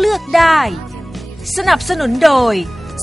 เลือกได้ สนับสนุนโดย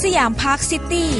สยามพาร์คซิตี้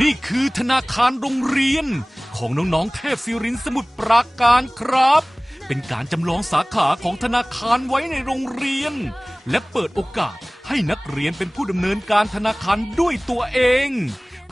นี่คือธนาคารโรงเรียน ของน้อง ๆ เทพศิรินสมุทรปราการครับ เป็นการจำลองสาขาของธนาคารไว้ในโรงเรียน และเปิดโอกาสให้นักเรียนเป็นผู้ดำเนินการธนาคารด้วยตัวเอง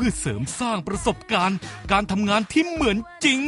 พื่อเสริมสร้างประสบการณ์ การทำงานที่เหมือนจริง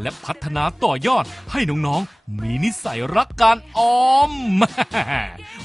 และพัฒนาต่อยอดให้น้องๆ มีนิสัยรักการออม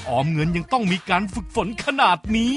ออมเงินยังต้องมีการฝึกฝนขนาดนี้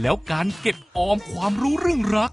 แล้วการเก็บออมความรู้เรื่องรัก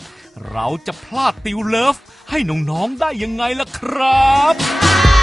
เราจะพลาดติวเลิฟให้น้องๆ ได้ยังไงล่ะครับ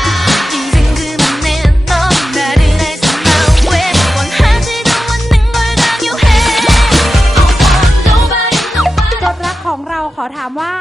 องเราขอถามว่า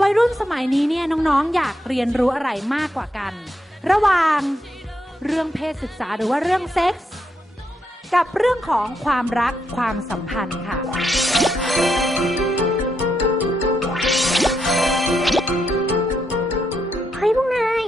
วัยรุ่นสมัยนี้เนี่ยน้องๆ อยากเรียนรู้อะไรมากกว่ากัน ระหว่างเรื่องเพศศึกษาหรือว่าเรื่องเซ็กส์กับเรื่องของความรักความสัมพันธ์ค่ะเฮ้ยพวกนาย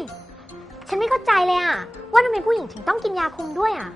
ฉันไม่เข้าใจเลยอะว่าทำไมผู้หญิงถึงต้องกินยาคุมด้วยอะ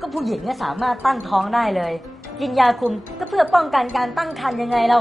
ก็ผู้หญิงเนี่ยสามารถตั้งท้องได้เลย กินยาคุมก็เพื่อป้องกันการตั้งครรภ์ยังไงเรา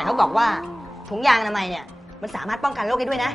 แต่เขาบอกว่าถุงยางอนามัยเนี่ยมันสามารถป้องกันโรคได้ด้วยนะ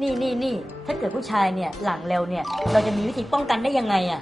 นี่นี่นี่ถ้าเกิดผู้ชายเนี่ยหลังเร็วเนี่ย เราจะมีวิธีป้องกันได้ยังไงอะ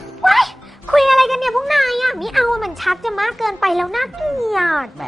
คุยอะไรกันเนี่ยพวกนายอะไม่เอาอะมันชักจะมากเกินไปแล้วน่าเกลียด แหม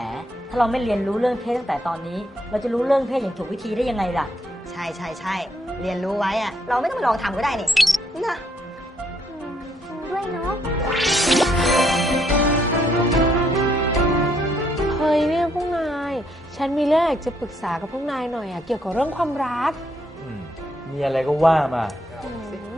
ถ้าเราไม่เรียนรู้เรื่องเพศตั้งแต่ตอนนี้ เราจะรู้เรื่องเพศอย่างถูกวิธีได้ยังไงล่ะ ใช่ใช่ใช่เรียนรู้ไว้อะเราไม่ต้องไปลองทำก็ได้นี่นะอืมจริงด้วยเนาะ ฉันมีเรื่องอยากจะปรึกษากับพวกนายหน่อยอะเกี่ยวกับเรื่องความรักอืมมีอะไรก็ว่ามา อื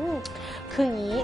มคืออย่างนี้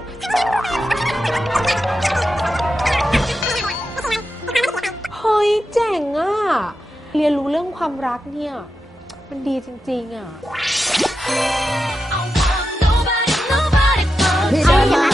เฮ้ยเจ๋งอะเรียนรู้เรื่องความรักเนี่ย มันดีจริง ๆอะ Nobody nobody but พี่เดินมา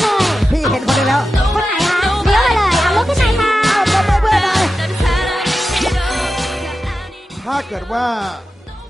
เกิดว่า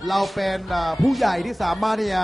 เราเป็นอ่าผู้ใหญ่ที่สามารถที่จะ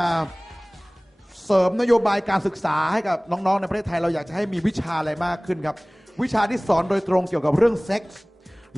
เสริมนโยบายการศึกษาให้กับน้องๆในประเทศไทยเราอยากจะให้มีวิชาอะไรมากขึ้นครับ วิชาที่สอนโดยตรงเกี่ยวกับเรื่องเซ็กส์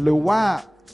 หรือว่า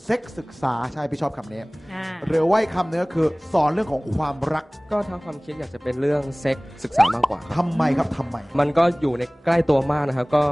เซ็กส์ศึกษาใช่พี่ชอบคำนี้อ่าหรือว่าอีกคำหนึงก็คือสอนเรื่องของความรัก ก็ถ้าความคิดอยากจะเป็นเรื่องเซ็กส์ศึกษามากกว่าทำไมครับทำไม มันก็อยู่ในใกล้ตัวมากนะครับ ก็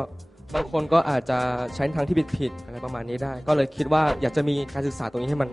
บางคนก็อาจจะใช้ทางที่ผิดๆอะไรประมาณนี้ได้ ก็เลยคิดว่าอยากจะมีการศึกษาตรงนี้ให้มัน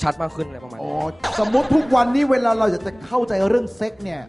ชัดมากขึ้นอะไรประมาณอ๋อนี้สมมติทุกวันนี้เวลาเราอยากจะเข้าใจเรื่องเซ็กส์เนี่ย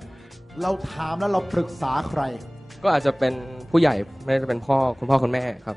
เราถามแล้วเราปรึกษาใคร ก็อาจจะเป็นผู้ใหญ่ไม่ได้เป็นพ่อคุณพ่อคุณแม่ครับ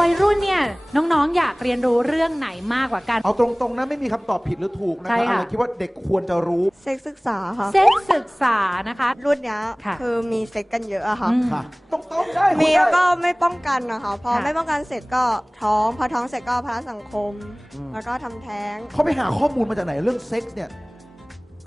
วัยรุ่นเนี่ยน้องๆ อยากเรียนรู้เรื่องไหนมากกว่ากัน เอาตรงๆนะไม่มีคำตอบผิดหรือถูกนะคใช่รับค่ะ อะไรคิดว่าเด็กควรจะรู้ เซ็กศึกษาค่ะเซ็กส์ศึกษานะคะ รุ่นเนี้ยค่ะ คือมีเซ็กกันเยอะอะค่ะ อืม ค่ะต้องต้องได้มีคุยแล้วได้ก็ไม่ป้องกันนะคะพอค่ะ ไม่ป้องกันเสร็จก็ท้องพอท้องเสร็จก็พาสังคมอืมแล้วก็ทำแท้ง เขาไปหาข้อมูลมาจากไหนเรื่องเซ็กส์เนี่ย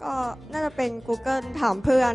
ก็น่าจะเป็น Google ถามเพื่อน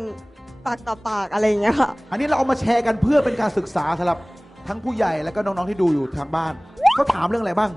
ปากต่อปากอะไรอย่างเงี้ยค่ะ อันนี้เราเอามาแชร์กันเพื่อเป็นการศึกษาสำหรับ ทั้งผู้ใหญ่แล้วก็น้องๆที่ดูอยู่ทางบ้านเขาถามเรื่องอะไรบ้าง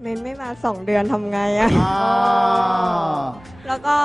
เมนไม่มาสองเดือนทำไงอะอ่าแล้วก็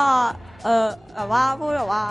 เออแบบว่าพูดแบบว่า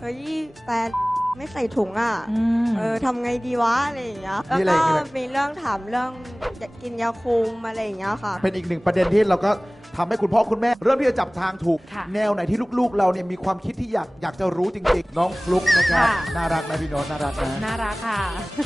เฮ้ยแฟนไม่ใส่ถุงอะอืม เออทำไงดีวะอะไรอย่างเงี้ยมีแล้วอะไรก็อีกไหมมีเรื่องถามเรื่องอยากกินยาคุมอะไรอย่างเงี้ยค่ะ เป็นอีกหนึ่งประเด็นที่เราก็ ทำให้คุณพ่อคุณแม่ เริ่มที่จะจับทางถูก ค่ะแนวไหนที่ลูกๆ เราเนี่ยมีความคิดที่อยากอยากจะรู้จริงๆ น้องฟลุกนะครับ ค่ะ น่ารักนะพี่โน้ตน่ารักนะน่ารักค่ะ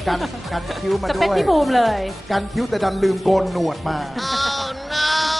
กันกันคิ้วมาจะด้เป็นวยพี่บูมเลย กันคิ้วแต่ดันลืมโกนหนวดมา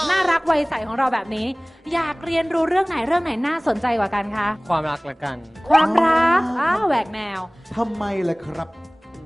น่ารักวัยใสของเราแบบนี้ อยากเรียนรู้เรื่องไหนเรื่องไหนน่าสนใจกว่ากันคะความรักละกัน ความรักอ้าวแหวกแนว ทำไมล่ะครับ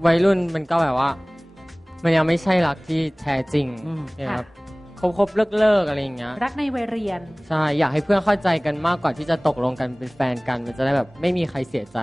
วัยรุ่นมันก็แบบว่า มันยังไม่ใช่รักที่แท้จริงอืม นะครับ คบคบเลิกเลิกๆอะไรอย่างเงี้ยรักในวัยเรียน ใช่อยากให้เพื่อนเข้าใจกันมากกว่าที่จะตกลงกันเป็นแฟนกันมันจะได้แบบไม่มีใครเสียใจ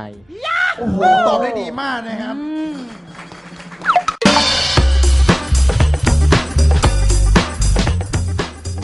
โอ้โห ตอบได้ดีมากนะครับ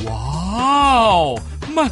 ว้ว้าวแม่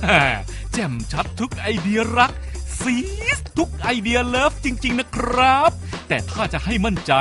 แจ่มชัดทุกไอเดียรักเสซีส ทุกไอเดียเลิฟจริง ๆ นะครับ แต่ถ้าจะให้มั่นใจ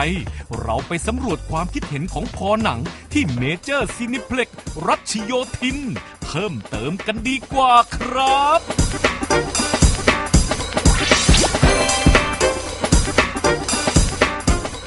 เราไปสำรวจความคิดเห็นของคอหนังที่เมเจอร์ซินิเพล็กรัชโยธิน เพิ่มเติมกันดีกว่าครับ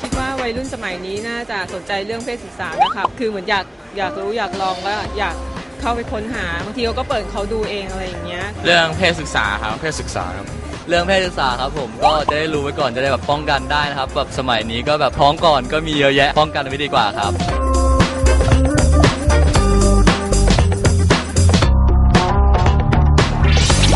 คิดว่าวัยรุ่นสมัยนี้น่าจะสนใจเรื่องเพศศึกษานะครับคือเหมือนอยากอยากรู้อยากลองแล้วอยากเข้าไปค้นหาบางทีเขาก็เปิดเขาดูเองอะไรอย่างเงี้ย เรื่องเพศศึกษาครับเพศศึกษาครับ เรื่องเพศศึกษาครับผมก็จะได้รู้ไว้ก่อนจะได้แบบป้องกันได้นะครับแบบสมัยนี้ก็แบบท้องก่อนก็มีเยอะแยะป้องกันไว้ดีกว่าครับ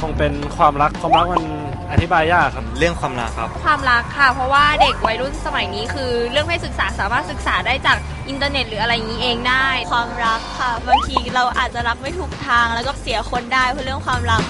คงเป็นความรักความรักมัน อธิบายยากครับ เรื่องความรักครับ ความรักค่ะ เพราะว่าเด็กวัยรุ่นสมัยนี้คือ เรื่องเพศศึกษาสามารถศึกษาได้จากอินเทอร์เน็ตหรืออะไรอย่างนี้เองได้ ความรักค่ะบางทีเราอาจจะรักไม่ถูกทาง แล้วก็เสียคนได้เพราะเรื่องความรัก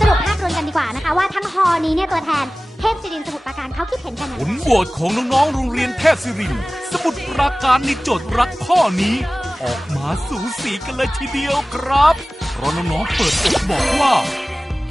สรุปภาพรวมกันดีกว่านะคะ ว่าทั้งฮอนี้เนี่ยตัวแทนเทพศิรินทร์สมุทรปราการเขาคิดเห็นกันอย่างผไร ลโหวตของน้องๆ โรงเรียนเทพศิรินทร์สมุทรปราการในโจทย์รักข้อนี้ ออกมาสูสีกันเลยทีเดียวครับ เพราะน้องๆเปิดอกบอกว่า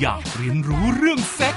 อยากเรียนรู้เรื่องเซ็ก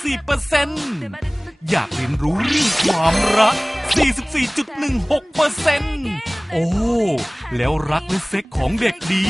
55.84%อยากเรียนรู้เรื่องความรัก 44.16%โอ้ แล้วรักและเซ็กของเด็กดี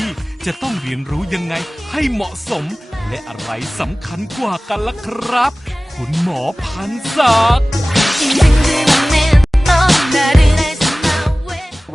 จะต้องเรียนรู้ยังไงให้เหมาะสม และอะไรสำคัญกว่ากันล่ะครับ คุณหมอพันศักดิ์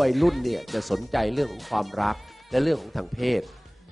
วัยรุ่นเนี่ยจะสนใจเรื่องของความรักและเรื่องของทางเพศ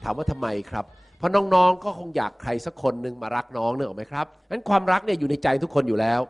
ถามว่าทำไมครับเพราะน้องๆก็คงอยากใครสักคนหนึ่งมารักน้องเนี่ยหรอกไหมครับนั้นความรักเนี่ยอยู่ในใจทุกคนอยู่แล้ว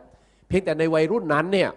เพียงแต่ในวัยรุ่นนั้นเนี่ย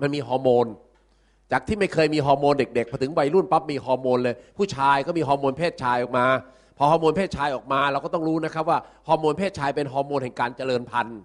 มันมีฮอร์โมน จากที่ไม่เคยมีฮอร์โมนเด็กๆพอถึงวัยรุ่นปั๊บมีฮอร์โมนเลย ผู้ชายก็มีฮอร์โมนเพศชายออกมา พอฮอร์โมนเพศชายออกมา เราก็ต้องรู้นะครับว่าฮอร์โมนเพศชายเป็นฮอร์โมนแห่งการเจริญพันธุ์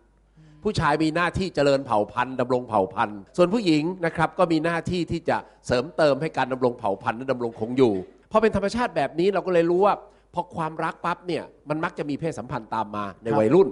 ผู้ชายมีหน้าที่เจริญเผ่าพันธุ์ดำรงเผ่าพันธุ์ส่วนผู้หญิงนะครับก็มีหน้าที่ที่จะเสริมเติมให้การดำรงเผ่าพันธุ์นั้นดำรงคงอยู่พอเป็นธรรมชาติแบบนี้เราก็เลยรู้ว่าพอความรักปั๊บเนี่ยมันมักจะมีเพศสัมพันธ์ตามมาในวัยรุ่น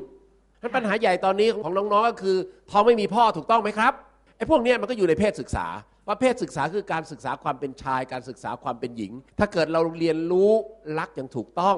นั้นปัญหาใหญ่ตอนนี้ของน้องๆก็คือท้องไม่มีพ่อถูกต้องไหมครับไอ้พวกนี้มันก็อยู่ในเพศศึกษาว่าเพศศึกษาคือการศึกษาความเป็นชาย การศึกษาความเป็นหญิง ถ้าเกิดเราเรียนรู้รักอย่างถูกต้อง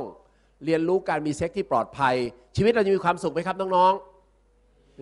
เรียนรู้การมีเซ็กที่ปลอดภัย ชีวิตเราจะมีความสุขไหมครับน้องๆ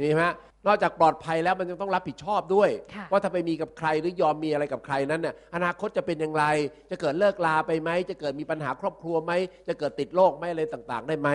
นี่ฮะนอกจากปลอดภัยแล้วมันยังต้องรับผิดชอบด้วยค่ะว่าถ้าไปมีกับใครหรือยอมมีอะไรกับใครนั้นเนี่ยอนาคตจะเป็นอย่างไร จะเกิดเลิกลาไปไหมจะเกิดมีปัญหาครอบครัวไหมจะเกิดติดโรคไหมอะไรต่างๆ ได้ไหม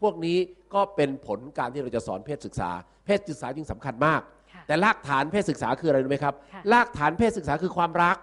พวกนี้ก็เป็นผลการที่เราจะสอนเพศศึกษา เพศศึกษาจึงสำคัญมาก แต่รากฐานเพศศึกษาคืออะไรรู้ไหมครับค่ะรากฐานเพศศึกษาคือความรัก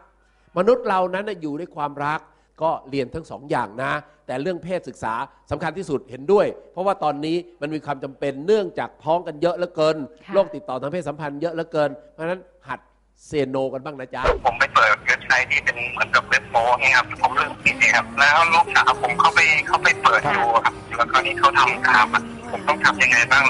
มนุษย์เรานั้นน่ะอยู่ด้วยความรัก ก็เรียนทั้งสองอย่างนะ แต่เรื่องเพศศึกษาสำคัญที่สุดเห็นด้วย เพราะว่าตอนนี้มันมีความจำเป็นเนื่องจากท้องกันเยอะเหลือเกินค่ะโรคติดต่อทางเพศสัมพันธ์เยอะเหลือเกิน เพราะฉะนั้นหัดเซโนกันบ้างนะจ๊ะ ผมไปเปิดเว็บไซต์ที่เป็นเหมือนกับเว็บโป้เงี้ยครับ ผมเริ่มปิดเองครับ แล้วลูกสาวผมเข้าไปเข้าไปเปิดดูครับแล้วก็นี่เขาทำตามอะผมต้องทำยังไงบ้าง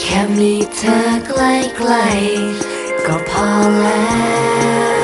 แค่มีเธอใกล้ๆก็พอแล้ว